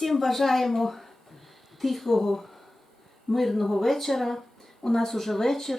Всім бажаємо тихого, мирного вечора. У нас уже вечір.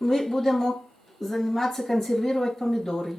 Ми будемо займатися консервувати помідори.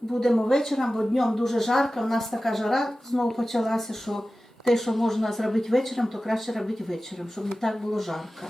Будемо вечором, бо днем дуже жарко. У нас така жара знову почалася, що те, що можна зробити вечором, то краще робити вечором, щоб не так було жарко.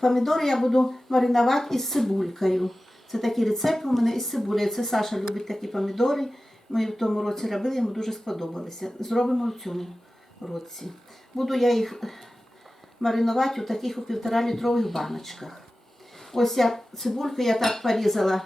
Помідори я буду маринувати із цибулькою. Це такий рецепт у мене із цибулею. Це Саша любить такі помідори. Ми в тому році робили, йому дуже сподобалися. Зробимо в цьому році. Буду я їх маринувати у таких у півтора літрових баночках. Ось я цибульку я так порізала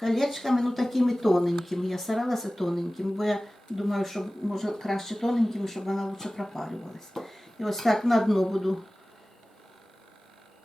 колечками, ну такими тоненькими. Я старалася тоненькими, бо я думаю, що може краще тоненькими, щоб вона лучше пропарювалась. І ось так на дно буду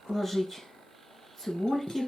ложити цибульки.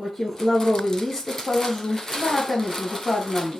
Потім лавровий листик положу. Багато не по одному.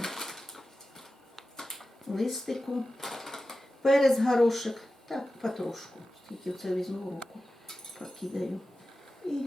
Листику. Перець горошек. Так, потрошку. Тільки це візьму в руку. Покидаю. І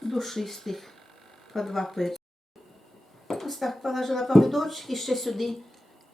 душистих по два перці. Ось так положила помідорчики, ще сюди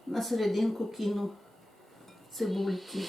на серединку кину цибульки.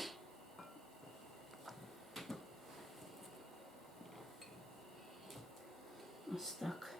Ось так.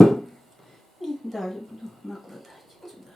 І далі буду накладати сюди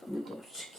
помідорчики.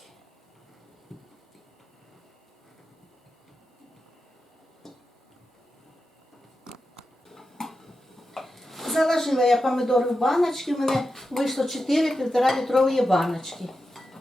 Заложила я помідори в баночки, у мене вийшло 4 півтора літрові баночки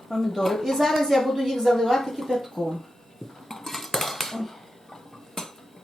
помідорів. І зараз я буду їх заливати кипятком.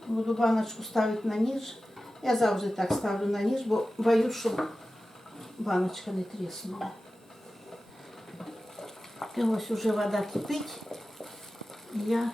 Буду баночку ставити на ніж. Я завжди так ставлю на ніж, бо боюсь, щоб баночка не тріснула. І ось уже вода кипить. І я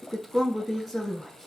кипятком буду їх заливати.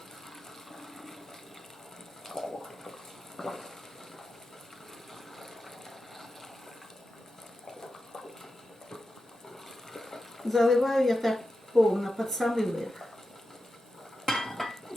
Заливаю я так повно під самий верх.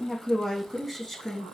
Накриваю кришечкою.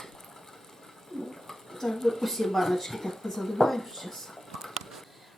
Так, усі баночки так позаливаю зараз.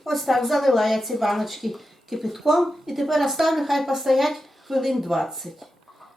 Ось так залила я ці баночки кипятком і тепер оставлю, хай постоять хвилин 20.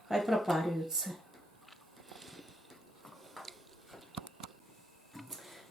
Хай пропарюються.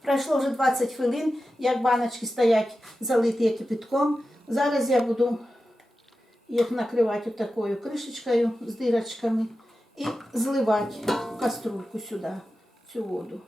Пройшло вже 20 хвилин, як баночки стоять залиті кипятком. Зараз я буду їх накривати такою кришечкою з дирочками і зливати каструльку сюди, цю воду.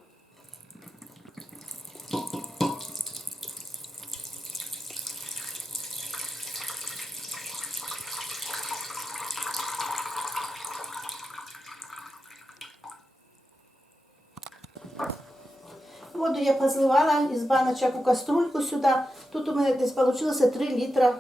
Воду я позливала із баночок у каструльку сюди. Тут у мене десь вийшло 3 літра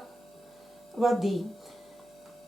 води.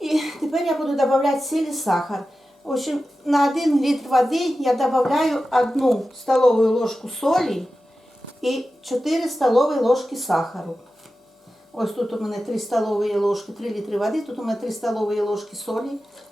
І тепер я буду додавати сіль і сахар. В общем, на 1 літр води я додаю 1 столову ложку солі і 4 столові ложки сахару. Ось тут у мене 3 столові ложки, 3 літри води, тут у мене 3 столові ложки солі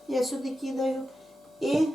я сюди кидаю. І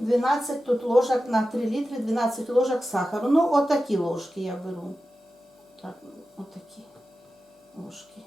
12 тут ложок на 3 літри, 12 ложок сахару. Ну, отакі ложки я беру. Так, отакі ложки.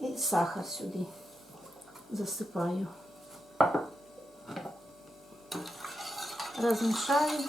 І сахар сюди засипаю. Розмішаю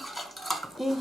і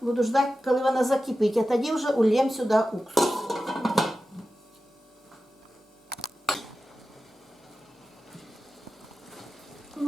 буду ждати, коли вона закипить. А тоді вже ульєм сюди уксус.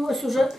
Ну, ось уже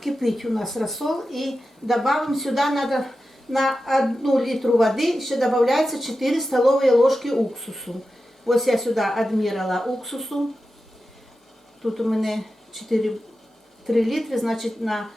кипить у нас рассол. И добавим сюда надо на одну литру воды еще добавляется 4 столовые ложки уксусу. Ось я сюди адмірала уксусу. Тут у мене 4, 3 літри, значить на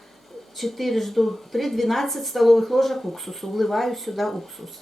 4 жду 3, 12 столових ложок уксусу. Вливаю сюди уксус.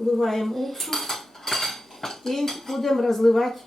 вливаємо уксус і будемо розливати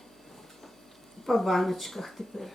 по баночках тепер.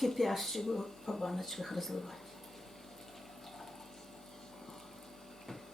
Кипящий по баночках розливати.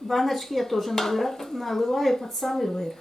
Баночки я тоже наливаю, под самый верх.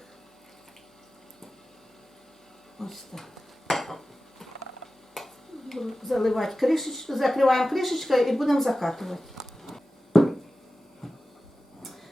Ось так. Буду заливати кришечку, закриваємо кришечкою і будемо закатувати.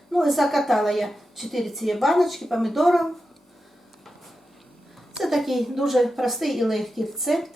Ну і закатала я 4 цієї баночки помідорів. Це такий дуже простий і легкий рецепт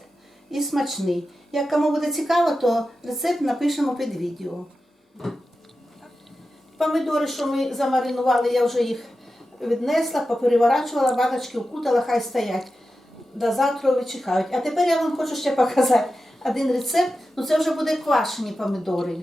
і смачний. Як кому буде цікаво, то рецепт напишемо під відео. Помідори, що ми замаринували, я вже їх віднесла, попереворачувала, баночки укутала, хай стоять. До завтра вичекають. А тепер я вам хочу ще показати один рецепт. Ну це вже буде квашені помідори.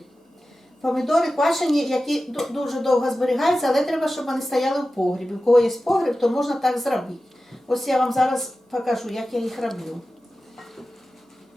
Помідори квашені, які дуже довго зберігаються, але треба, щоб вони стояли в погрібі. У кого є погріб, то можна так зробити. Ось я вам зараз покажу, як я їх роблю.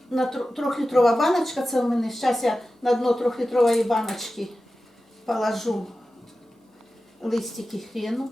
На трьохлітрова баночка, це у мене. Зараз я на дно трьохлітрової баночки положу листики хрену.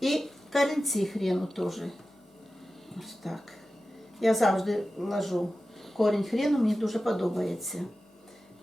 І корінці хрену теж. Ось так. Я завжди ложу корінь хрену, мені дуже подобається.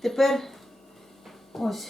Тепер ось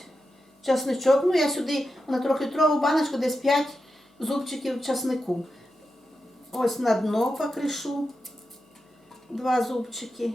часничок. Ну, я сюди на трьохлітрову баночку десь 5 зубчиків часнику. Ось на дно покришу два зубчики.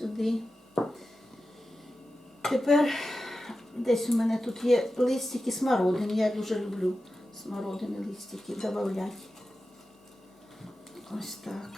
Сюди. Тепер десь у мене тут є листики смородини. Я дуже люблю смородини листики додавати. Ось так.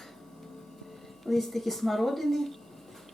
Листики смородини.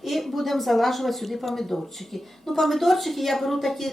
І будемо залажувати сюди помідорчики. Ну, помідорчики я беру такі,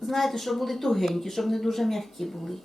знаєте, щоб були тугенькі, щоб не дуже м'які були.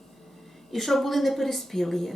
І щоб були не переспілі.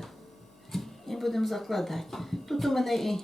І будемо закладати. Тут у мене і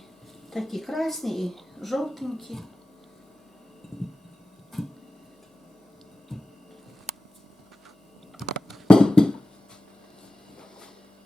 такі красні, і жовтенькі.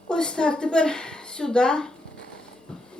Ось так, тепер сюди,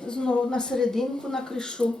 знову на серединку накришу.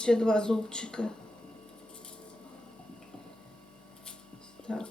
Ще два зубчика. Так.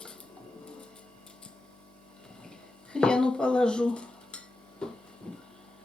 Хрену положу.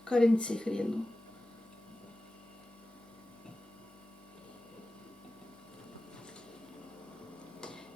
Корінці хрену.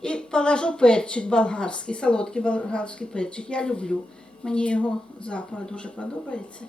І положу перчик болгарський, солодкий болгарський перчик. Я люблю. Мені його запах дуже подобається.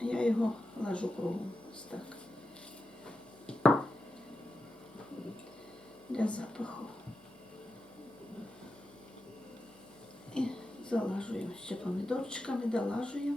Я його ложу кругом. Ось так. Для запаху. І залажуємо ще помідорчиками, долажуємо.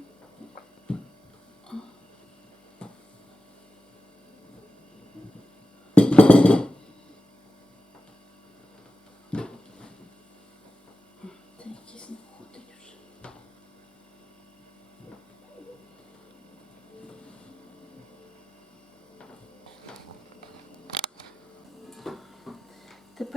Та якісь не входить вже.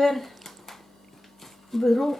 Тепер беру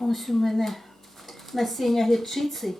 ось у мене насіння гірчиці.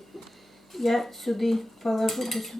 Я сюди положу десь,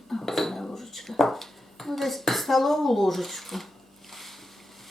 ложечка. Ну, десь столову ложечку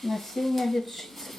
насіння гірчиці.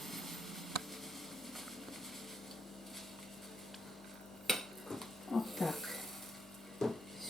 Отак.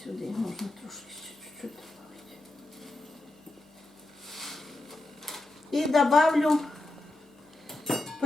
Сюди можна трошки ще чуть-чуть добавити. І добавлю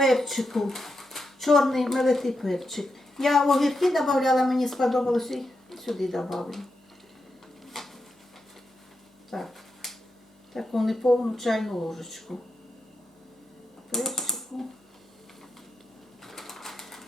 перчику. Чорний мелитий перчик. Я огірки додавала, мені сподобалось і сюди добавлю. Так. Таку неповну чайну ложечку. Перчику.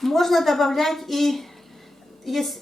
Можна додавати і,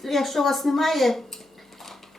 якщо у вас немає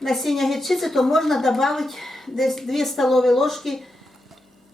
насіння гірчиці, то можна додати десь 2 столові ложки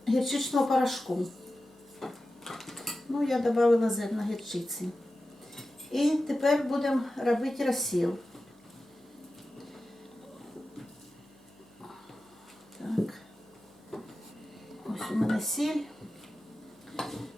гірчичного порошку. Ну, я додала зерна гірчиці. І тепер будемо робити розсіл. Так. Ось у мене сіль.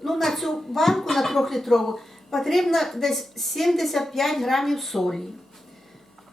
Ну, на цю банку на трьохлітрову потрібно десь 75 грамів солі.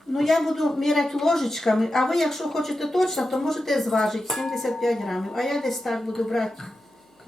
Ну, я буду міряти ложечками, а ви, якщо хочете точно, то можете зважити 75 грамів. А я десь так буду брати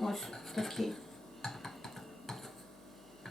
ось такі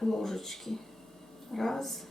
ложечки. Раз.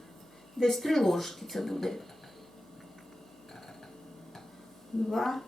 Десь три ложки це буде. Два.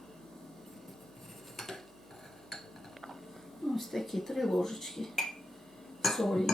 Ось такі три ложечки солі.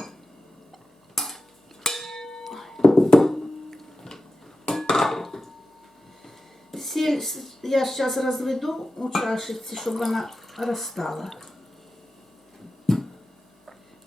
Сіль я зараз розведу у чашиці, щоб вона розстала.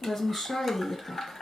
Розмішаю її так.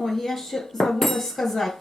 Ой, я ще забула сказати.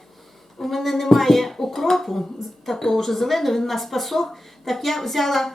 У мене немає укропу такого ж зеленого, він у нас пасок. Так я взяла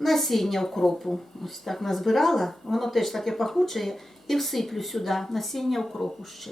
насіння укропу. Ось так назбирала. Воно теж таке пахуче. І всиплю сюди насіння укропу ще.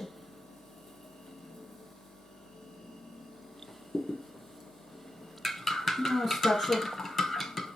Ну, ось так, щоб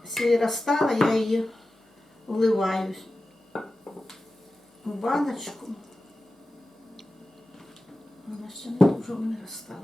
сіль розстала, я її вливаю в баночку. Вона ще не дуже в мене розстала.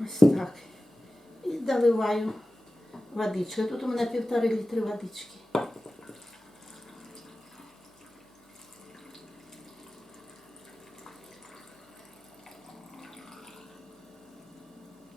Ось так. І доливаю водички. Тут у мене півтори літри водички.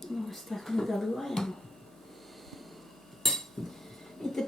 Ну, ось так ми доливаємо.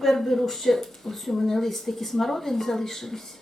Тепер беру ще, ось у мене листики смородини залишились.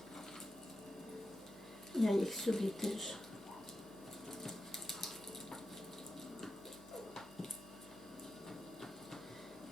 Я їх сюди теж.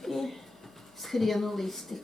І з хрену листик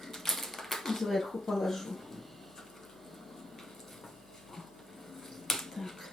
зверху положу. Так,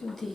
сюди.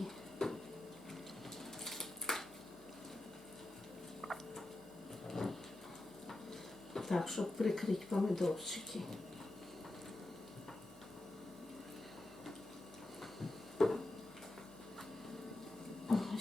Так, щоб прикрити помидорчики.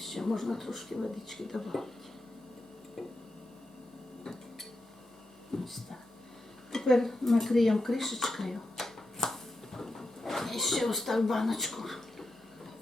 Ще можна трошки водички додати. Ось так. Тепер накриємо кришечкою. І ще ось так баночку,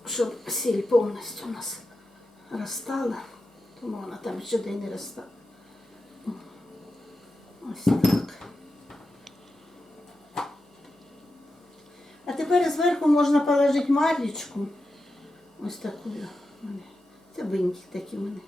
щоб сіль повністю у нас розстала, тому вона там ще де не розстала. Ось так. А тепер зверху можна положити марлічку. Ось таку. Це биньки такі в мене.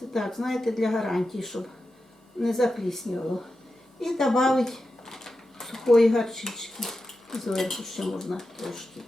Це так, знаєте, для гарантії, щоб не запліснювало. І додати сухої гарчички. Зверху ще можна трошки.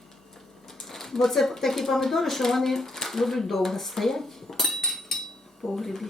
Бо це такі помідори, що вони будуть довго стояти в погребі.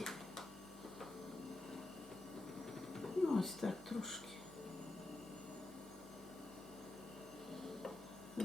Ну, ось так трошки.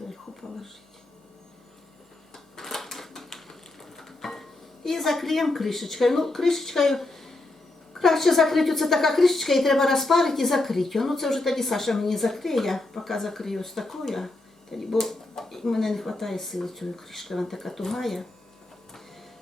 Зверху положити. І закриємо кришечкою. Ну, кришечкою краще закрити. Це така кришечка, і треба розпарити і закрити. Ну, це вже тоді Саша мені закриє, я поки закрию ось такою. Тоді, бо мене не вистачає сили цієї кришки, вона така тугая.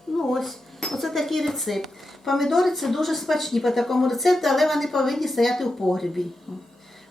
Ну ось, оце такий рецепт. Помідори це дуже смачні по такому рецепту, але вони повинні стояти в погребі.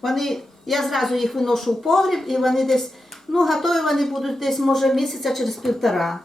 Вони, я зразу їх виношу в погріб і вони десь, ну, готові вони будуть десь, може, місяця через півтора.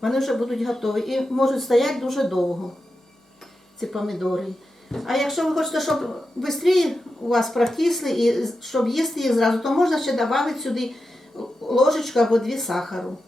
Вони вже будуть готові і можуть стояти дуже довго, ці помідори. А якщо ви хочете, щоб швидше у вас прокисли і щоб їсти їх зразу, то можна ще додати сюди ложечку або дві сахару.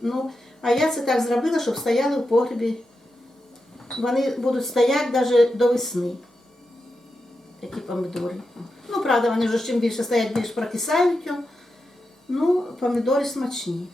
Ну, а я це так зробила, щоб стояли в погребі. Вони будуть стояти навіть до весни. Такі помідори. Ну, правда, вони вже чим більше стоять, більш прокисають. Ну, помідори смачні.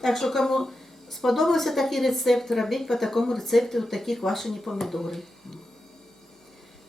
Так що, кому сподобався такий рецепт, робіть по такому рецепту такі квашені помідори.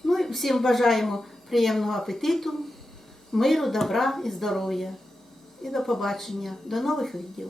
Ну і всім бажаємо приємного апетиту, миру, добра і здоров'я. І до побачення, до нових відео.